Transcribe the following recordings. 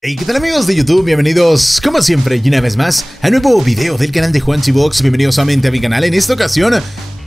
Hey, ¿qué tal amigos de YouTube? Bienvenidos, como siempre, y una vez más, a nuevo video del canal de Box. Bienvenidos nuevamente a mi canal. En esta ocasión,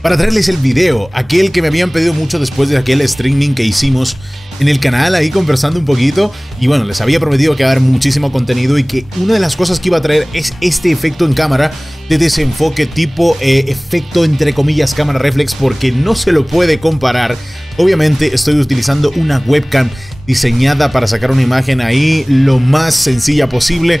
para traerles el video, aquel que me habían pedido mucho después de aquel streaming que hicimos en el canal, ahí conversando un poquito. Y bueno, les había prometido que va a haber muchísimo contenido y que una de las cosas que iba a traer es este efecto en cámara de desenfoque tipo eh, efecto entre comillas cámara reflex porque no se lo puede comparar. Obviamente estoy utilizando una webcam diseñada para sacar una imagen ahí lo más sencilla posible.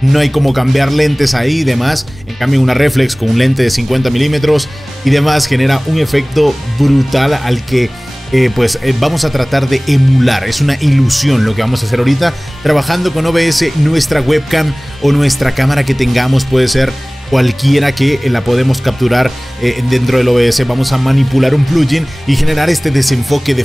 No hay como cambiar lentes ahí y demás. En cambio, una reflex con un lente de 50 milímetros y demás genera un efecto brutal al que eh, pues eh, vamos a tratar de emular. Es una ilusión lo que vamos a hacer ahorita. Trabajando con OBS, nuestra webcam o nuestra cámara que tengamos puede ser cualquiera que la podemos capturar eh, dentro del OBS. Vamos a manipular un plugin y generar este desenfoque de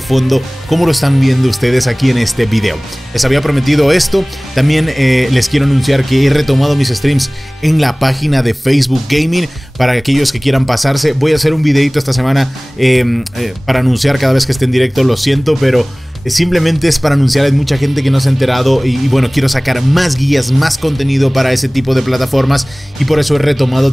fondo como lo están viendo ustedes aquí en este video. Les había prometido esto. También eh, les quiero anunciar que he retomado mis streams en la página de Facebook Gaming. Para aquellos que quieran pasarse, voy a hacer un videito esta semana em, eh, para anunciar cada vez que esté en directo. Lo siento, pero Simplemente es para anunciar, hay mucha gente que no se ha enterado y, bueno, quiero sacar más guías, más contenido para ese tipo de plataformas y por eso he retomado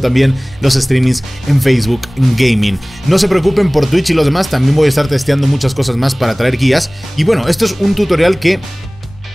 también los streamings en Facebook Gaming. No se preocupen por Twitch y los demás, también voy a estar testeando muchas cosas más para traer guías. Y bueno, esto es un tutorial que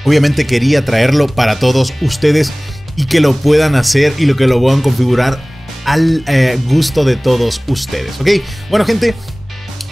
obviamente quería traerlo para todos ustedes y que lo puedan hacer y lo que lo puedan configurar al eh, gusto de todos ustedes, ¿ok? Bueno gente,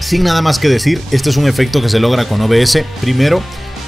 sin nada más que decir, este es un efecto que se logra con OBS primero.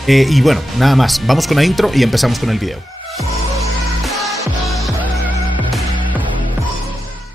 Eh, y bueno, nada más, vamos con la intro y empezamos con el video.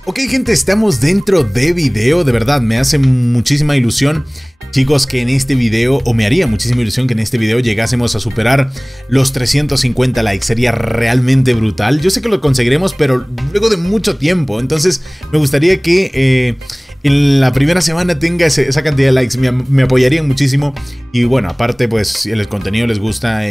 Ok gente, estamos dentro de video, de verdad, me hace muchísima ilusión chicos que en este video, o me haría muchísima ilusión que en este video llegásemos a superar los 350 likes, sería realmente brutal. Yo sé que lo conseguiremos, pero luego de mucho tiempo, entonces me gustaría que... Eh, en la primera semana tenga esa cantidad de likes, me, apoyarían muchísimo. Y bueno, aparte, pues si el contenido les gusta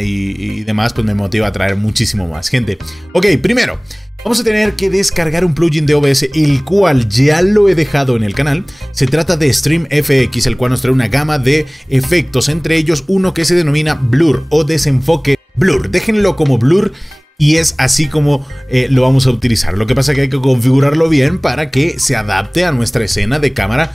y, demás, pues me motiva a traer muchísimo más gente. Ok, primero, Vamos a tener que descargar un plugin de OBS, el cual ya lo he dejado en el canal. Se trata de Stream FX, el cual nos trae una gama de efectos, entre ellos uno que se denomina Blur o desenfoque Blur. Déjenlo como Blur y es así como eh, lo vamos a utilizar. Lo que pasa es que hay que configurarlo bien para que se adapte a nuestra escena de cámara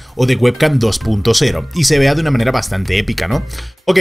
o de webcam 2.0 y se vea de una manera bastante épica, ¿no? Ok,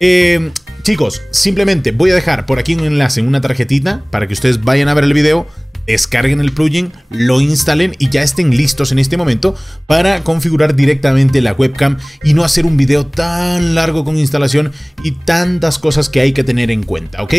eh, chicos, simplemente voy a dejar por aquí un enlace en una tarjetita para que ustedes vayan a ver el video, descarguen el plugin, lo instalen y ya estén listos en este momento para configurar directamente la webcam y no hacer un video tan largo con instalación y tantas cosas que hay que tener en cuenta, ¿ok?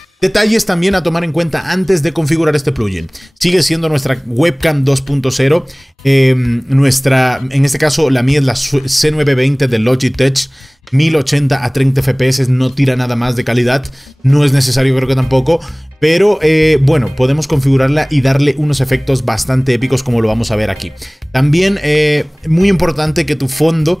Detalles también a tomar en cuenta antes de configurar este plugin. Sigue siendo nuestra webcam 2.0. Em, nuestra, en este caso, la mía es la C920 de Logitech. 1080 a 30 FPS no tira nada más de calidad. No es necesario, creo que tampoco. Pero eh, bueno, podemos configurarla y darle unos efectos bastante épicos como lo vamos a ver aquí. También eh, muy importante que tu fondo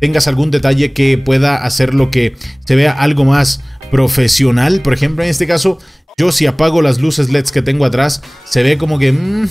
tengas algún detalle que pueda hacer lo que se vea algo más profesional. Por ejemplo, en este caso, yo si apago las luces LEDs que tengo atrás, se ve como que... Mm,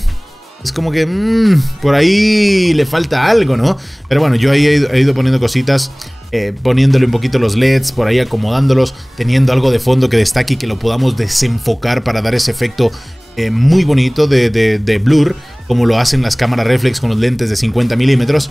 es como que mm, por ahí le falta algo, ¿no? Pero bueno, yo ahí he ido, poniendo cositas, eh, poniéndole un poquito los LEDs, por ahí acomodándolos, teniendo algo de fondo que destaque y que lo podamos desenfocar para dar ese efecto eh, muy bonito de, de, blur, como lo hacen las cámaras reflex con los lentes de 50 milímetros.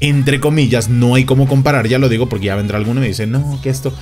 Entre comillas, no hay como comparar, ya lo digo porque ya vendrá alguno y me dice, no, que esto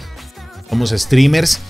somos streamers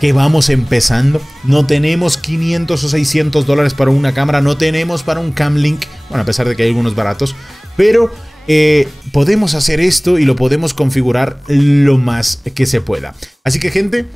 que vamos empezando. No tenemos 500 o 600 dólares para una cámara. No tenemos para un Camlink. Bueno, a pesar de que hay algunos baratos. Pero eh, podemos hacer esto y lo podemos configurar lo más que se pueda. Así que gente,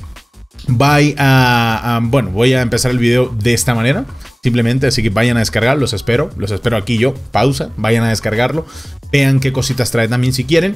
voy a, bueno, voy a empezar el video de esta manera. Simplemente, así que vayan a descargar, los espero. Los espero aquí yo. Pausa, vayan a descargarlo. Vean qué cositas trae también si quieren.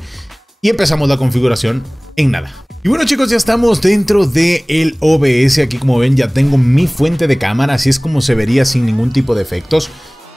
Y empezamos la configuración en nada. Y bueno chicos, ya estamos dentro del el OBS. Aquí como ven ya tengo mi fuente de cámara, así es como se vería sin ningún tipo de efectos.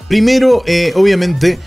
Primero, eh, obviamente,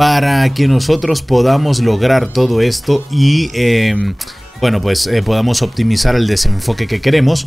para que nosotros podamos lograr todo esto y, em, bueno, pues eh, podamos optimizar el desenfoque que queremos.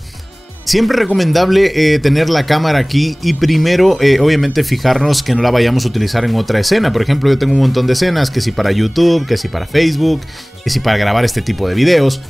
Siempre recomendable eh, tener la cámara aquí y primero obviamente fijarnos que no la vayamos a utilizar en otra escena. Por ejemplo yo tengo un montón de escenas, que si para YouTube, que si para Facebook, que si para grabar este tipo de videos.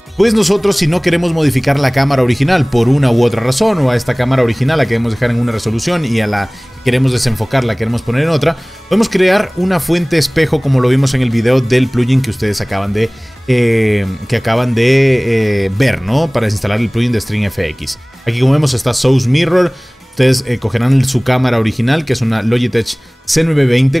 Pues nosotros si no queremos modificar la cámara original por una u otra razón, o a esta cámara original la queremos dejar en una resolución y a la que queremos desenfocar la queremos poner en otra, podemos crear una fuente espejo como lo vimos en el video del plugin que ustedes acaban de, eh, que acaban de eh, ver, ¿no? Para instalar el plugin de StringFX. Aquí como vemos está Source Mirror, Ustedes eh, cogerán su cámara original, que es una Logitech C920,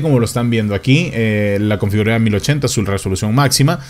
como lo están viendo aquí. la configuré a 1080, su resolución máxima.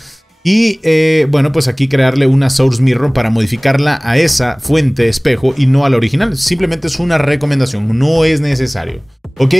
Y eh, bueno, pues aquí crearle una source mirror para modificarla a esa fuente espejo y no a la original. Simplemente es una recomendación, no es necesario. ¿Ok?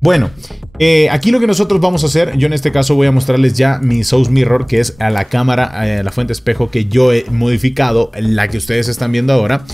Bueno, eh, aquí lo que nosotros vamos a hacer, yo en este caso voy a mostrarles ya mi source mirror, que es a la cámara, a la fuente espejo que yo he modificado, la que ustedes están viendo ahora.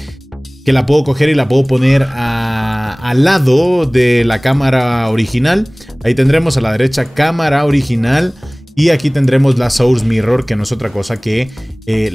Que la puedo coger y la puedo poner al lado de la cámara original. Ahí tendremos a la derecha cámara original y aquí tendremos la Source Mirror, que no es otra cosa que eh,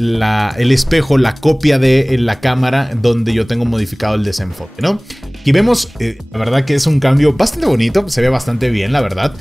el espejo, la copia de la cámara donde yo tengo modificado el desenfoque, ¿no? Y vemos, eh, la verdad que es un cambio bastante bonito, se ve bastante bien, la verdad.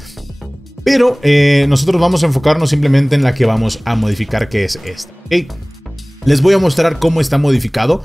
Pero eh, nosotros vamos a enfocarnos simplemente en la que vamos a modificar, que es esta. Les voy a mostrar cómo está modificado.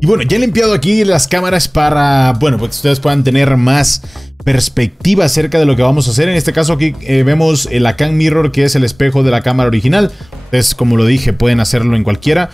Y bueno, ya he limpiado aquí las cámaras para, bueno, pues ustedes puedan tener más perspectiva acerca de lo que vamos a hacer. En este caso aquí eh, vemos el Akan Mirror, que es el espejo de la cámara original. Entonces, como lo dije, pueden hacerlo en cualquiera.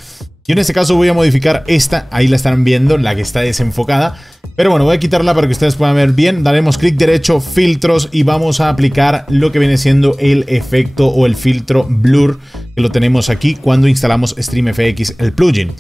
Yo en este caso voy a modificar esta, ahí la están viendo, la que está desenfocada. Pero bueno, voy a quitarla para que ustedes puedan ver bien. Daremos clic derecho, filtros y vamos a aplicar lo que viene siendo el efecto o el filtro blur que lo tenemos aquí cuando instalamos StreamFX, el plugin.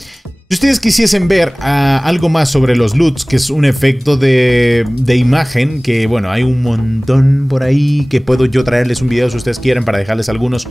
Si ustedes quisiesen ver ah, algo más sobre los LUTs, que es un efecto de, imagen, que bueno, hay un montón por ahí, que puedo yo traerles un video si ustedes quieren para dejarles algunos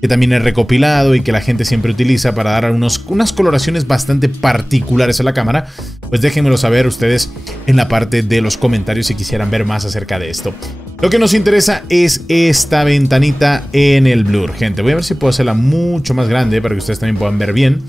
que también he recopilado y que la gente siempre utiliza para dar unos, unas coloraciones bastante particulares a la cámara, pues déjenmelo saber ustedes en la parte de los comentarios si quisieran ver más acerca de esto. Lo que nos interesa es esta ventanita en el blur, gente. Voy a ver si puedo hacerla mucho más grande para que ustedes también puedan ver bien.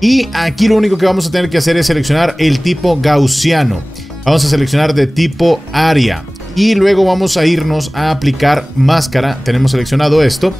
Y aquí lo único que vamos a tener que hacer es seleccionar el tipo gaussiano. Vamos a seleccionar de tipo área. Y luego vamos a irnos a aplicar máscara. Tenemos seleccionado esto.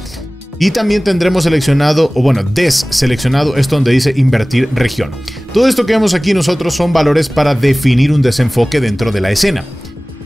Y también tendremos seleccionado, o bueno, deseleccionado esto donde dice invertir región. Todo esto que vemos aquí nosotros son valores para definir un desenfoque dentro de la escena.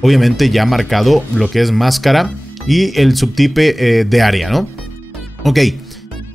Obviamente ya marcado lo que es máscara y el subtipe eh, de área, ¿no? Ok,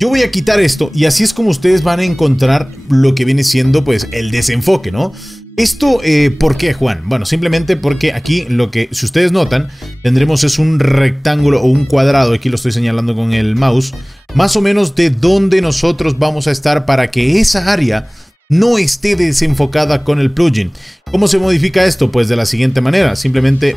yo voy a quitar esto y así es como ustedes van a encontrar lo que viene siendo pues el desenfoque, ¿no? Esto, eh, ¿por qué, Juan? Bueno, simplemente porque aquí lo que, si ustedes notan, tendremos es un rectángulo o un cuadrado, aquí lo estoy señalando con el mouse, más o menos de donde nosotros vamos a estar para que esa área no esté desenfocada con el plugin. ¿Cómo se modifica esto? Pues de la siguiente manera, simplemente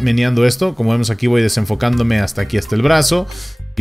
meneando esto, como vemos aquí voy desenfocándome hasta aquí, hasta el brazo,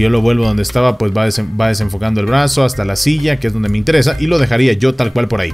yo lo vuelvo donde estaba, pues va, va desenfocando el brazo hasta la silla, que es donde me interesa, y lo dejaría yo tal cual por ahí.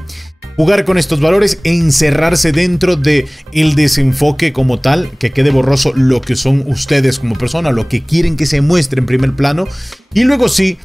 Jugar con estos valores, encerrarse dentro de el desenfoque como tal, que quede borroso lo que son ustedes como persona, lo que quieren que se muestre en primer plano, y luego sí,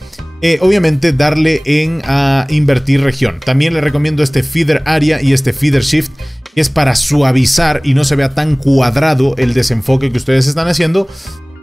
eh, obviamente darle en a invertir región. También le recomiendo este feeder area y este feeder shift, que es para suavizar y no se vea tan cuadrado el desenfoque que ustedes están haciendo.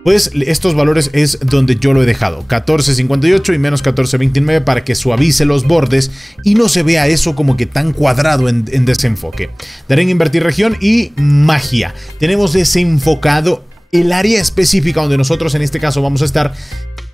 Pues estos valores es donde yo lo he dejado, 14.58 y menos 14.29 para que suavice los bordes y no se vea eso como que tan cuadrado en, en desenfoque. Daré en invertir región y magia. Tenemos desenfocado el área específica donde nosotros en este caso vamos a estar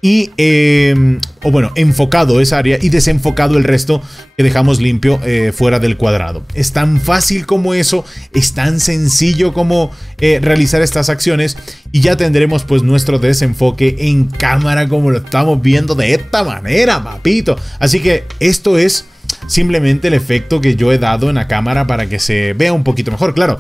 y, em, o bueno, enfocado esa área y desenfocado el resto que dejamos limpio eh, fuera del cuadrado. Es tan fácil como eso, es tan sencillo como eh, realizar estas acciones y ya tendremos pues nuestro desenfoque en cámara como lo estamos viendo de esta manera, papito. Así que esto es simplemente el efecto que yo he dado en la cámara para que se vea un poquito mejor. Claro,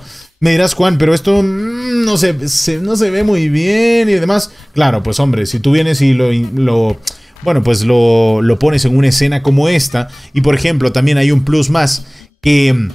me dirás, Juan, pero esto mm, no, se, no se ve muy bien y demás. Claro, pues hombre, si tú vienes y lo, lo bueno, pues lo, lo, pones en una escena como esta, y por ejemplo, también hay un plus más que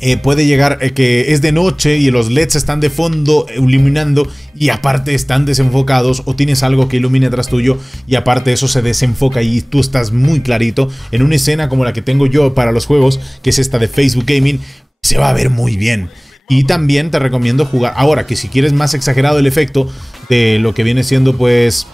eh, puede llegar, eh, que es de noche y los LEDs están de fondo iluminando y aparte están desenfocados, o tienes algo que ilumine atrás tuyo y aparte eso se desenfoca y tú estás muy clarito en una escena como la que tengo yo para los juegos, que es esta de Facebook Gaming, se va a ver muy bien. Y también te recomiendo jugar. Ahora, que si quieres más exagerado el efecto de lo que viene siendo, pues.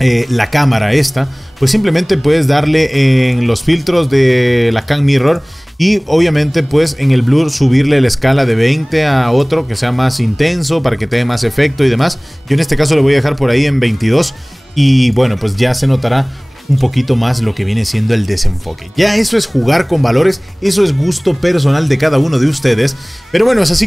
eh, la cámara esta, pues simplemente puedes darle en los filtros de la Cam Mirror y obviamente pues en el blur subirle la escala de 20 a otro que sea más intenso para que te dé más efecto y demás. Yo en este caso le voy a dejar por ahí en 22 y bueno pues ya se notará un poquito más lo que viene siendo el desenfoque. Ya eso es jugar con valores, eso es gusto personal de cada uno de ustedes. Pero bueno, es así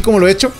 como lo he hecho.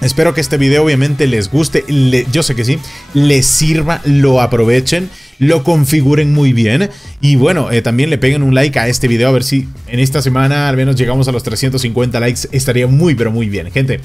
Espero que este video obviamente les guste, yo sé que sí, les sirva, lo aprovechen, lo configuren muy bien y bueno, eh, también le peguen un like a este video a ver si en esta semana al menos llegamos a los 350 likes, estaría muy pero muy bien, gente.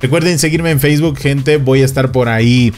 Recuerden seguirme en Facebook, gente, voy a estar por ahí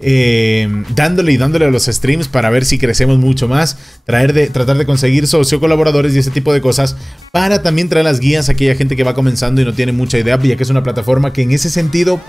eh, dándole y dándole a los streams para ver si crecemos mucho más, tratar de conseguir socio colaboradores y ese tipo de cosas, para también traer las guías a aquella gente que va comenzando y no tiene mucha idea, ya que es una plataforma que en ese sentido,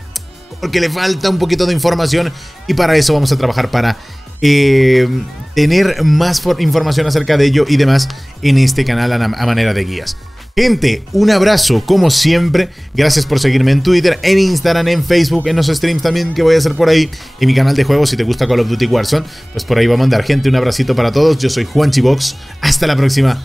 porque le falta un poquito de información y para eso vamos a trabajar para eh, tener más información acerca de ello y demás en este canal a manera de guías. Gente, un abrazo como siempre. Gracias por seguirme en Twitter, en Instagram, en Facebook, en los streams también que voy a hacer por ahí. En mi canal de juegos, si te gusta Call of Duty Warzone, pues por ahí va a mandar gente. Un abracito para todos. Yo soy Juan Chibox. Hasta la próxima.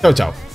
Chao, chao.